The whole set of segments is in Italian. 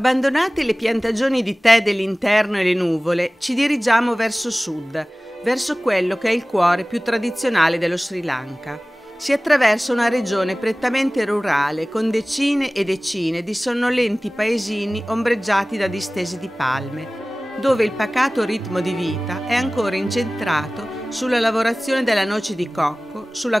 Abbandonate le piantagioni di tè dell'interno e le nuvole, ci dirigiamo verso sud, verso quello che è il cuore più tradizionale dello Sri Lanka. Si attraversa una regione prettamente rurale con decine e decine di sonnolenti paesini ombreggiati da distese di palme, dove il pacato ritmo di vita è ancora incentrato sulla lavorazione della noce di cocco, sulla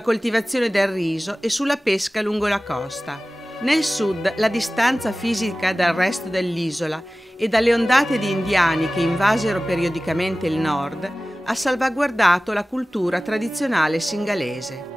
coltivazione del riso e sulla pesca lungo la costa. Nel sud la distanza fisica dal resto dell'isola e dalle ondate di indiani che invasero periodicamente il nord ha salvaguardato la cultura tradizionale singalese.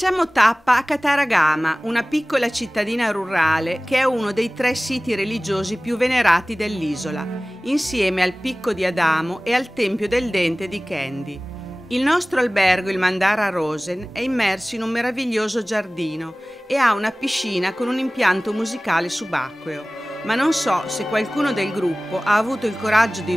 Facciamo tappa a Kataragama, una piccola cittadina rurale che è uno dei tre siti religiosi più venerati dell'isola, insieme al Picco di Adamo e al Tempio del Dente di Candy. Il nostro albergo, il Mandara Rosen, è immerso in un meraviglioso giardino e ha una piscina con un impianto musicale subacqueo, ma non so se qualcuno del gruppo ha avuto il coraggio di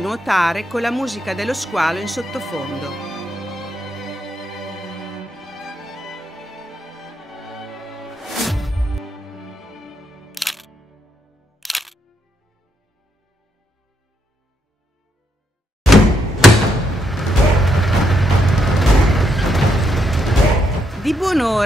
nuotare con la musica dello squalo in sottofondo.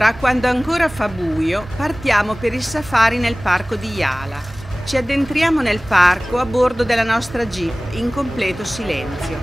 Buon'ora, quando ancora fa buio, partiamo per il safari nel parco di Yala. Ci addentriamo nel parco a bordo della nostra jeep, in completo silenzio.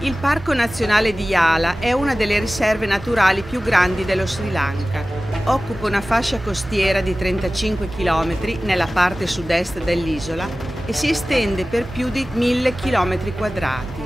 Il Parco Nazionale di Yala è una delle riserve naturali più grandi dello Sri Lanka. Occupa una fascia costiera di 35 km nella parte sud-est dell'isola e si estende per più di 1000 km quadrati.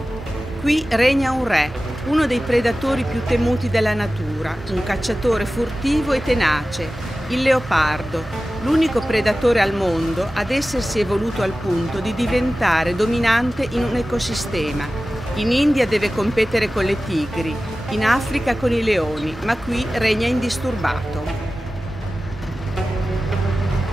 Qui regna un re, uno dei predatori più temuti della natura, un cacciatore furtivo e tenace, il leopardo, l'unico predatore al mondo ad essersi evoluto al punto di diventare dominante in un ecosistema. In India deve competere con le tigri, in Africa con i leoni, ma qui regna indisturbato.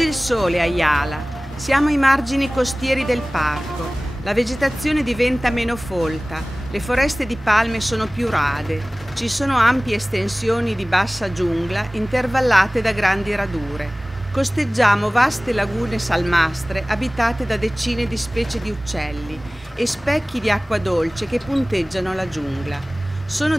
Sorge il sole a Iala. Siamo ai margini costieri del parco. La vegetazione diventa meno folta, le foreste di palme sono più rade, ci sono ampie estensioni di bassa giungla intervallate da grandi radure. Costeggiamo vaste lagune salmastre abitate da decine di specie di uccelli e specchi di acqua dolce che punteggiano la giungla. Sono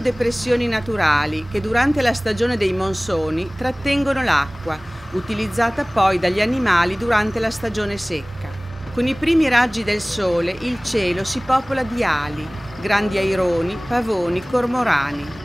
depressioni naturali che durante la stagione dei monsoni trattengono l'acqua, utilizzata poi dagli animali durante la stagione secca. Con i primi raggi del sole il cielo si popola di ali, grandi aironi, pavoni, cormorani.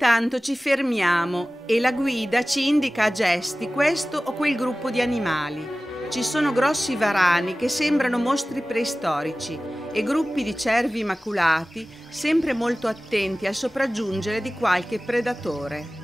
Tanto in tanto ci fermiamo e la guida ci indica a gesti questo o quel gruppo di animali. Ci sono grossi varani che sembrano mostri preistorici e gruppi di cervi maculati sempre molto attenti al sopraggiungere di qualche predatore.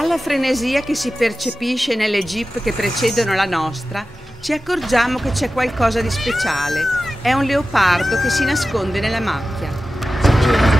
Dalla frenesia che si percepisce nelle jeep che precedono la nostra, ci accorgiamo che c'è qualcosa di speciale. È un leopardo che si nasconde nella macchia.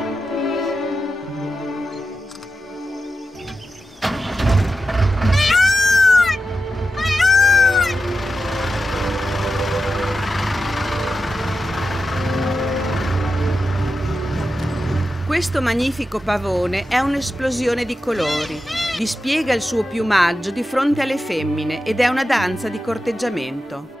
Questo magnifico pavone è un'esplosione di colori, dispiega il suo piumaggio di fronte alle femmine ed è una danza di corteggiamento.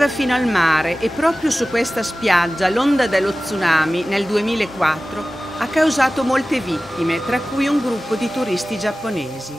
Arriva fino al mare e proprio su questa spiaggia l'onda dello tsunami nel 2004 ha causato molte vittime, tra cui un gruppo di turisti giapponesi.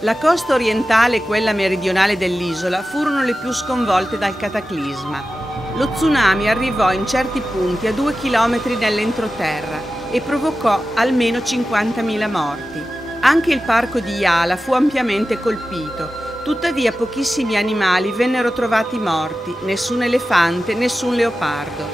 La costa orientale e quella meridionale dell'isola furono le più sconvolte dal cataclisma. Lo tsunami arrivò in certi punti a due chilometri nell'entroterra e provocò almeno 50.000 morti. Anche il parco di Yala fu ampiamente colpito Tuttavia pochissimi animali vennero trovati morti, nessun elefante, nessun leopardo.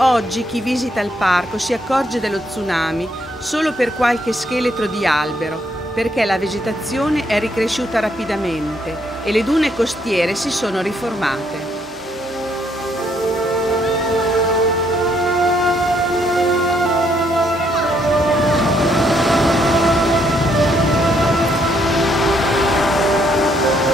Oggi chi visita il parco si accorge dello tsunami solo per qualche scheletro di albero, perché la vegetazione è ricresciuta rapidamente e le dune costiere si sono riformate.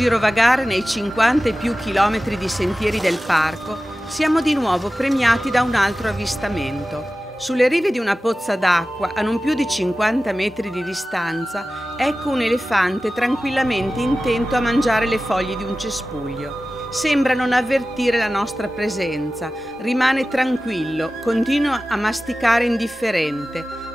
Girovagare nei 50 e più chilometri di sentieri del parco, siamo di nuovo premiati da un altro avvistamento. Sulle rive di una pozza d'acqua, a non più di 50 metri di distanza, ecco un elefante tranquillamente intento a mangiare le foglie di un cespuglio. Sembra non avvertire la nostra presenza, rimane tranquillo, continua a masticare indifferente,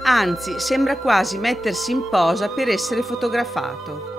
anzi sembra quasi mettersi in posa per essere fotografato.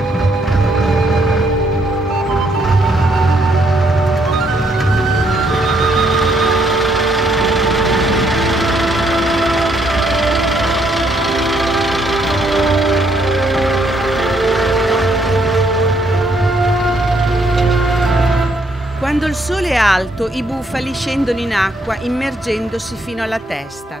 Sole è alto, i bufali scendono in acqua immergendosi fino alla testa.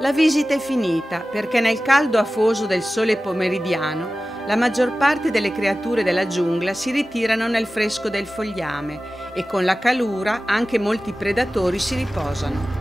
La visita è finita perché nel caldo afoso del sole pomeridiano la maggior parte delle creature della giungla si ritirano nel fresco del fogliame e con la calura anche molti predatori si riposano.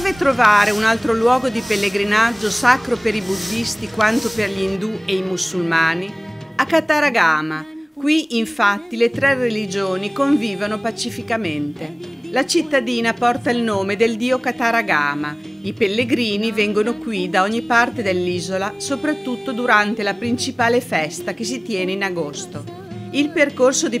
Trovare un altro luogo di pellegrinaggio sacro per i buddisti quanto per gli indù e i musulmani? A Kataragama. Qui infatti le tre religioni convivono pacificamente. La cittadina porta il nome del dio Kataragama. I pellegrini vengono qui da ogni parte dell'isola, soprattutto durante la principale festa che si tiene in agosto. Il percorso di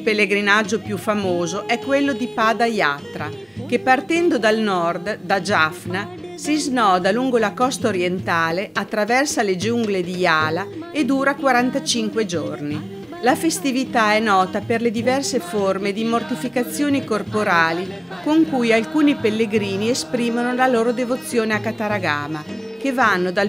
pellegrinaggio più famoso è quello di Pada Yatra, che partendo dal nord, da Jaffna, si snoda lungo la costa orientale, attraversa le giungle di Yala e dura 45 giorni. La festività è nota per le diverse forme di mortificazioni corporali con cui alcuni pellegrini esprimono la loro devozione a Kataragama, che vanno dal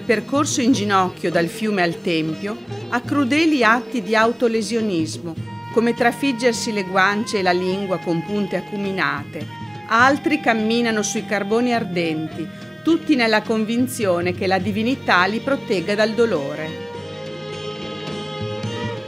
percorso in ginocchio dal fiume al tempio a crudeli atti di autolesionismo, come trafiggersi le guance e la lingua con punte acuminate. Altri camminano sui carboni ardenti, tutti nella convinzione che la divinità li protegga dal dolore.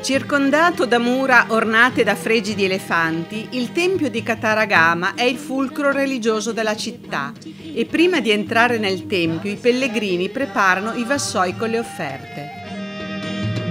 Circondato da mura ornate da fregi di elefanti, il tempio di Kataragama è il fulcro religioso della città e prima di entrare nel tempio i pellegrini preparano i vassoi con le offerte.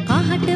Kahata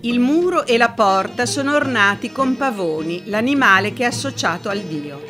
Il muro e la porta sono ornati con pavoni, l'animale che è associato al dio.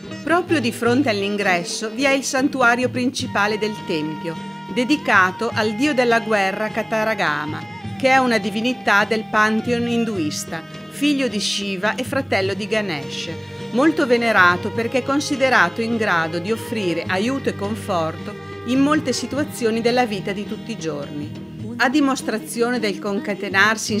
Proprio di fronte all'ingresso vi è il santuario principale del tempio, dedicato al dio della guerra Kataragama, che è una divinità del pantheon induista, figlio di Shiva e fratello di Ganesh, molto venerato perché considerato in grado di offrire aiuto e conforto in molte situazioni della vita di tutti i giorni. A dimostrazione del concatenarsi in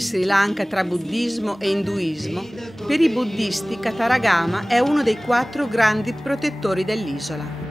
Sri Lanka tra buddismo e induismo, per i buddisti Kataragama è uno dei quattro grandi protettori dell'isola.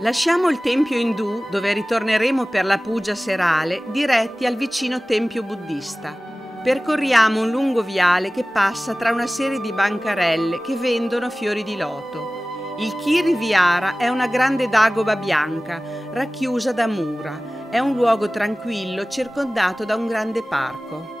Lasciamo il tempio indù, dove ritorneremo per la pugia serale, diretti al vicino tempio buddista. Percorriamo un lungo viale che passa tra una serie di bancarelle che vendono fiori di loto. Il Kiri Viara è una grande dagoba bianca, racchiusa da mura. È un luogo tranquillo circondato da un grande parco.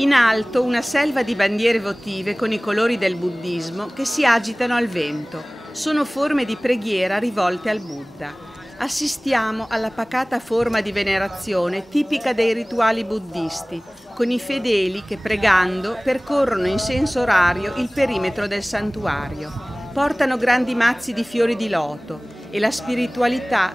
In alto una selva di bandiere votive con i colori del buddismo che si agitano al vento. Sono forme di preghiera rivolte al Buddha. Assistiamo alla pacata forma di venerazione tipica dei rituali buddisti, con i fedeli che pregando percorrono in senso orario il perimetro del santuario. Portano grandi mazzi di fiori di loto e la spiritualità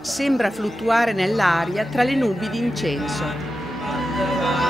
sembra fluttuare nell'aria tra le nubi d'incenso.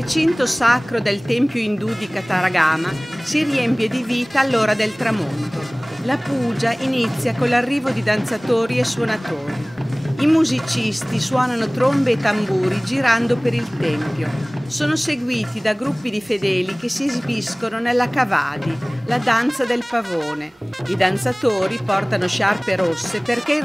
Recinto sacro del tempio indù di Kataragama si riempie di vita all'ora del tramonto. La pugia inizia con l'arrivo di danzatori e suonatori. I musicisti suonano trombe e tamburi girando per il tempio. Sono seguiti da gruppi di fedeli che si esibiscono nella Cavadi, la danza del pavone. I danzatori portano sciarpe rosse perché il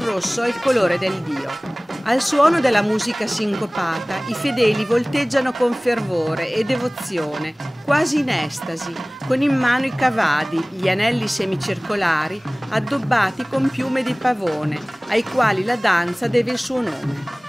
rosso è il colore del dio. Al suono della musica sincopata, i fedeli volteggiano con fervore e devozione, quasi in estasi, con in mano i cavadi, gli anelli semicircolari, addobbati con piume di pavone, ai quali la danza deve il suo nome.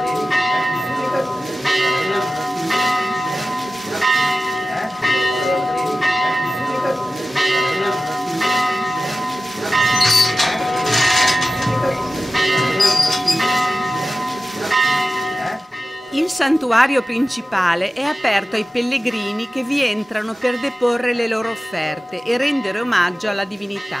Santuario principale è aperto ai pellegrini che vi entrano per deporre le loro offerte e rendere omaggio alla divinità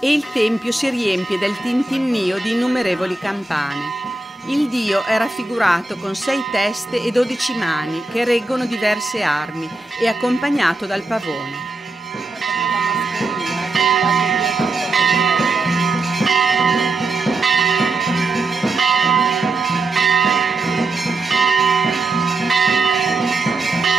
e il tempio si riempie del tintinnio di innumerevoli campane. Il dio è raffigurato con sei teste e dodici mani che reggono diverse armi e accompagnato dal pavone.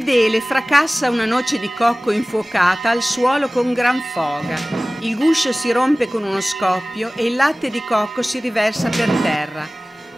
Fedele fracassa una noce di cocco infuocata al suolo con gran foga. Il guscio si rompe con uno scoppio e il latte di cocco si riversa per terra.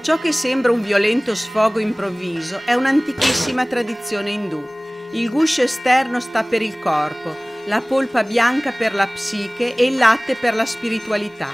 Ciò che sembra un violento sfogo improvviso è un'antichissima tradizione indù. Il guscio esterno sta per il corpo, la polpa bianca per la psiche e il latte per la spiritualità.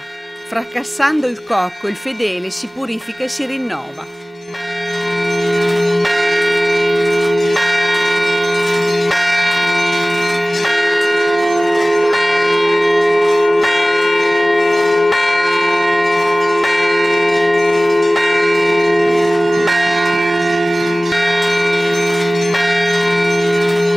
Fracassando il cocco, il fedele si purifica e si rinnova.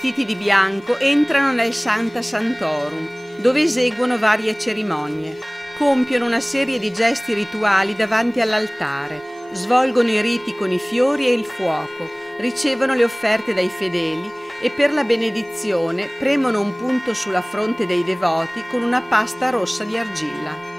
Vestiti di bianco entrano nel Santa Santorum, dove eseguono varie cerimonie. Compiono una serie di gesti rituali davanti all'altare, svolgono i riti con i fiori e il fuoco, ricevono le offerte dai fedeli e per la benedizione premono un punto sulla fronte dei devoti con una pasta rossa di argilla.